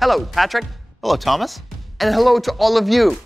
Hello, Patrick. Hello, Thomas. And hello to all of you.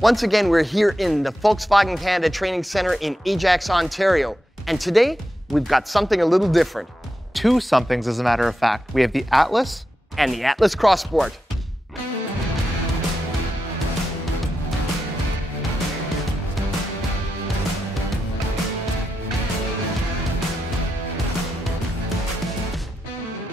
Once again, we're here in the Volkswagen Canada Training Center in Ajax, Ontario. And today, we've got something a little different. Two somethings, as a matter of fact. We have the Atlas. And the Atlas Cross Sport.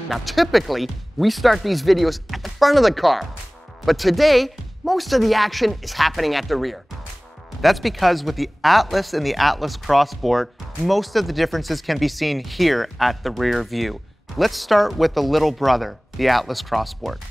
Now, typically, we start these videos front of the car. But today, most of the action is happening at the rear. That's because with the Atlas and the Atlas Cross Sport, most of the differences can be seen here at the rear view. Let's start with the little brother, the Atlas Cross Sport.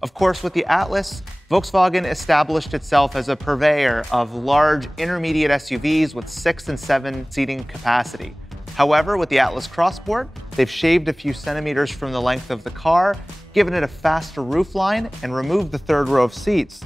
Of course, with the Atlas, Volkswagen established itself as a purveyor of large intermediate SUVs with six and seven seating capacity. However, with the Atlas Cross Sport, they've shaved a few centimeters from the length of the car, given it a faster roofline, and removed the third row of seats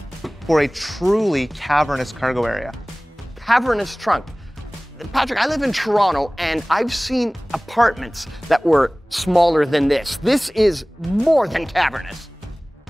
for a truly cavernous cargo area. Cavernous trunk. Patrick, I live in Toronto and I've seen apartments that were smaller than this. This is more than cavernous.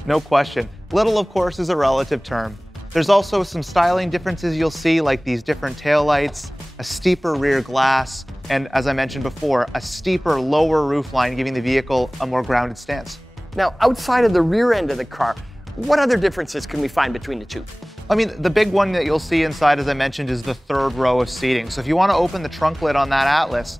No question. Little, of course, is a relative term. There's also some styling differences you'll see, like these different taillights, a steeper rear glass, and as I mentioned before, a steeper lower roofline, giving the vehicle a more grounded stance. Now, outside of the rear end of the car, what other differences can we find between the two? I mean, the big one that you'll see inside, as I mentioned, is the third row of seating. So if you want to open the trunk lid on that Atlas,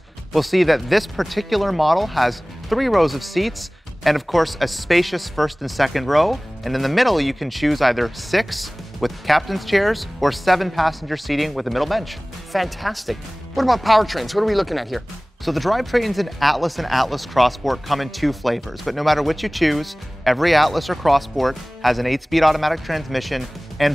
we'll see that this particular model has three rows of seats and of course a spacious first and second row. And in the middle, you can choose either six with captain's chairs or seven passenger seating with a middle bench. Fantastic. What about powertrains? What are we looking at here? So the drivetrains in Atlas and Atlas Cross Sport come in two flavors, but no matter which you choose, every Atlas or Cross Sport has an 8-speed automatic transmission and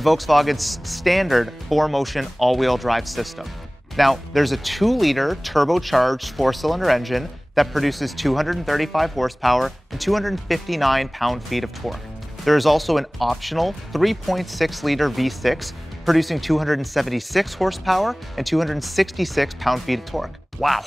Volkswagen's standard 4MOTION all-wheel drive system. Now, there's a 2-liter turbocharged 4-cylinder engine that produces 235 horsepower and 259 pound-feet of torque. There is also an optional 3.6-liter V6 producing 276 horsepower and 266 pound-feet of torque. Wow,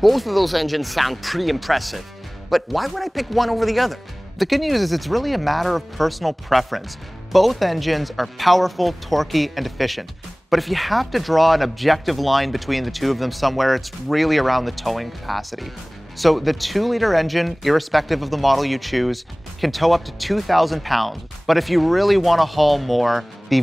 both of those engines sound pretty impressive. But why would I pick one over the other? The good news is it's really a matter of personal preference. Both engines are powerful, torquey, and efficient. But if you have to draw an objective line between the two of them somewhere, it's really around the towing capacity. So the 2-liter engine, irrespective of the model you choose, can tow up to 2,000 pounds. But if you really want to haul more, the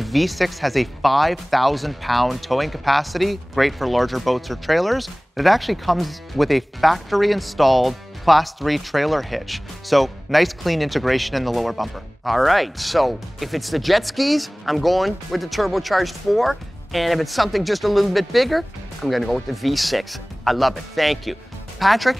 V6 has a 5,000 pound towing capacity, great for larger boats or trailers. It actually comes with a factory installed class 3 trailer hitch. So nice clean integration in the lower bumper. All right, so if it's the jet skis, I'm going with the turbocharged 4. And if it's something just a little bit bigger, I'm gonna go with the V6. I love it, thank you. Patrick,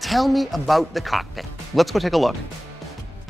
tell me about the cockpit. Let's go take a look.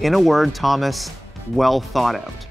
In a word, Thomas, well thought out.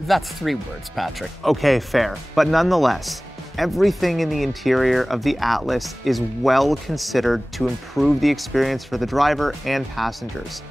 That's three words, Patrick. Okay, fair. But nonetheless, everything in the interior of the Atlas is well considered to improve the experience for the driver and passengers.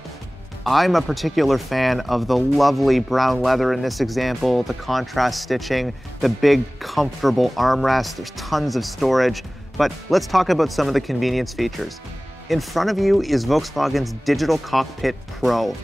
I'm a particular fan of the lovely brown leather in this example, the contrast stitching, the big comfortable armrest, there's tons of storage, but let's talk about some of the convenience features. In front of you is Volkswagen's Digital Cockpit Pro.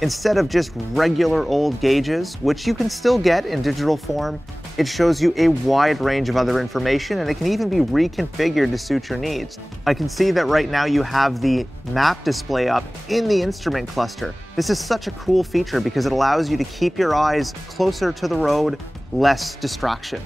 Instead of just regular old gauges, which you can still get in digital form, it shows you a wide range of other information and it can even be reconfigured to suit your needs. I can see that right now you have the map display up in the instrument cluster. This is such a cool feature because it allows you to keep your eyes closer to the road, less distraction.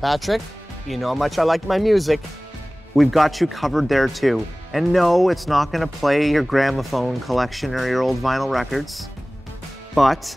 Patrick, you know how much I like my music. We've got you covered there too. And no, it's not gonna play your gramophone collection or your old vinyl records, but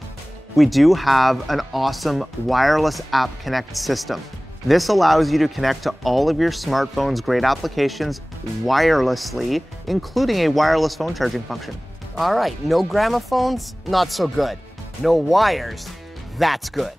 we do have an awesome wireless app connect system. This allows you to connect to all of your smartphone's great applications wirelessly, including a wireless phone charging function. All right, no gramophones, not so good. No wires, that's good.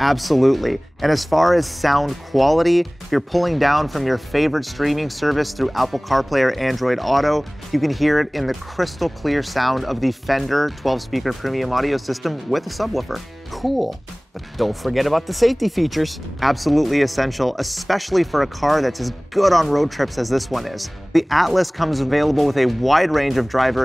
Absolutely. And as far as sound quality, if you're pulling down from your favorite streaming service through Apple CarPlay or Android Auto, you can hear it in the crystal clear sound of the Fender 12 speaker premium audio system with a subwoofer. Cool. But don't forget about the safety features. Absolutely essential, especially for a car that's as good on road trips as this one is. The Atlas comes available with a wide range of driver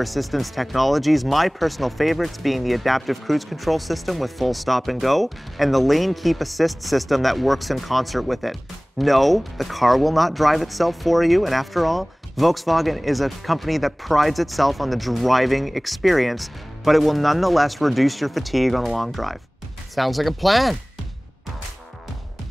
assistance technologies, my personal favorites being the adaptive cruise control system with full stop and go, and the lane keep assist system that works in concert with it. No, the car will not drive itself for you, and after all, Volkswagen is a company that prides itself on the driving experience, but it will nonetheless reduce your fatigue on a long drive. Sounds like a plan.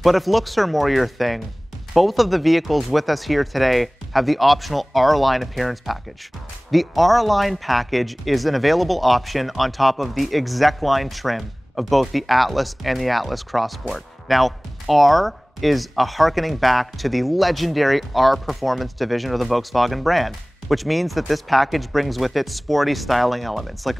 But if looks are more your thing, both of the vehicles with us here today have the optional R-Line appearance package. The R-Line package is an available option on top of the Execline trim of both the Atlas and the Atlas Cross Sport. Now, R is a harkening back to the legendary R Performance division of the Volkswagen brand, which means that this package brings with it sporty styling elements like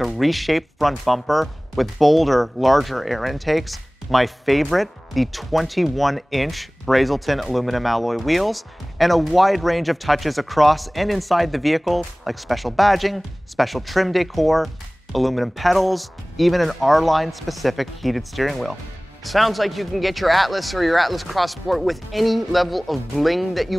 a reshaped front bumper with bolder, larger air intakes. My favorite, the 21 inch Braselton aluminum alloy wheels, and a wide range of touches across and inside the vehicle, like special badging, special trim decor, aluminum pedals, even an R line specific heated steering wheel. Sounds like you can get your Atlas or your Atlas Cross Sport with any level of bling that you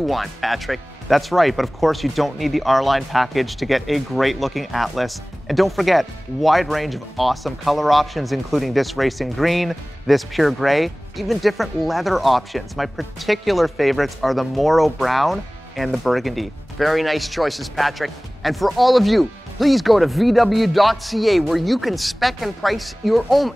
want, Patrick. That's right, but of course you don't need the R-Line package to get a great looking Atlas. And don't forget, wide range of awesome color options, including this racing green, this pure gray, even different leather options. My particular favorites are the Mauro Brown and the Burgundy. Very nice choices, Patrick. And for all of you please go to vw.ca where you can spec and price your own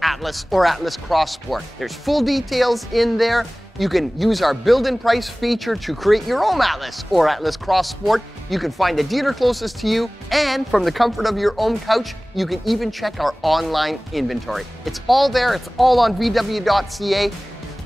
Atlas or Atlas Cross Sport. There's full details in there. You can use our build and price feature to create your own Atlas or Atlas Cross Sport. You can find the dealer closest to you, and from the comfort of your own couch, you can even check our online inventory. It's all there, it's all on vw.ca.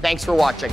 Thanks for watching.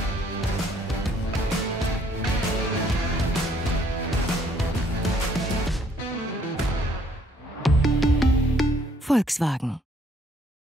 Volkswagen.